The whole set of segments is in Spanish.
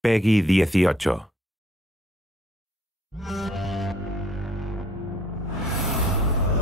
Peggy 18.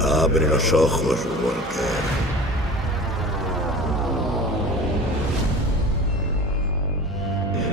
Abre los ojos, Walker.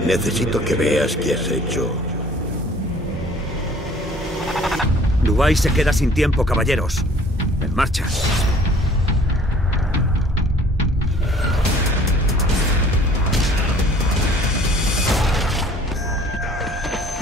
Necesito que veas qué has hecho. Dubái se queda sin tiempo, caballeros. En marcha.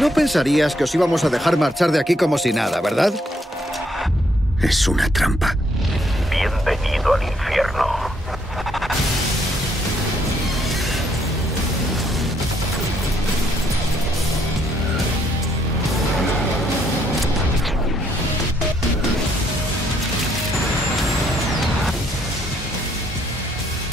No pensarías que os íbamos a dejar marchar de aquí como si nada, ¿verdad? Es una trampa.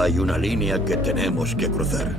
Hay una línea que tenemos que cruzar.